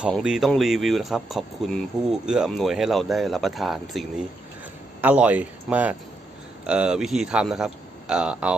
ของดีต้องรีวิวนะครับ ขอบคุณผู้เอื้ออำนวยให้เราได้รับประทานสิ่งนี้ อร่อยมากวิธีทำนะครับเอ่อเอา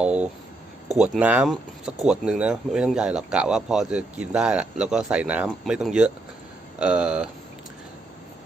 ขวดน้ำสักขวดหนึ่งนะไม่ต้องใหญ่หรอกกะว่าพอจะกินได้ละแล้วก็ใส่น้ำไม่ต้องเยอะเออ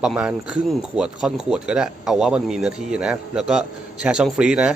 ประมาณครึ่งขวดค่อนขวดก็ได้ เอาว่ามันมีเนื้อที่นะ แล้วก็แช่ช่องฟรีนะ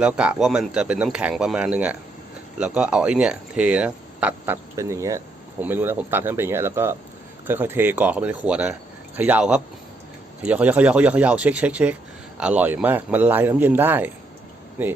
แล้วกะว่ามันจะเป็นน้ำแข็งประมาณนึงอะ่ะ แล้วก็เอาไอ้เนี่ยเทนะ ตัดตัดเป็นอย่างเงี้ย ผมไม่รู้นะ ผมตัดให้เป็นอย่างเงี้ย แล้วก็ ค่อยๆเทกรอกเข้าไปในขวดนะเขย่าครับเขย่าเขย่าเขย่าเขย่าเขย่าเช็คเช็คเช็คอร่อยมาก มันละลายน้ำเย็นได้ นี่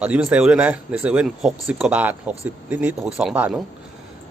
ตอนนี้เป็นเซลล์ด้วยนะ ในเซเว่นหกสิบกว่าบาทหกสิบนิดๆหกสองบาทมั้ง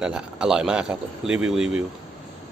นั่นแหละอร่อยมากครับ รีวิวรีวิว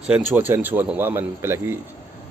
เชิญชวนเชิญชวนผมว่ามันเป็นอะไรที่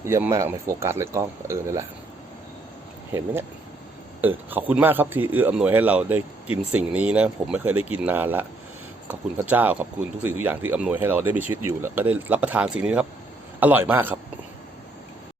เยี่ยมมากไม่โฟกัสเลยกล้องเออนั่นแหละ เห็นไหมเนี่ยเออขอบคุณมากครับที่เอื้ออำนวยให้เราได้กินสิ่งนี้นะ ผมไม่เคยได้กินนานละ ขอบคุณพระเจ้าขอบคุณทุกสิ่งทุกอย่างที่อำนวยให้เราได้มีชีวิตอยู่แล้วก็ได้รับประทานสิ่งนี้นะครับ อร่อยมากครับ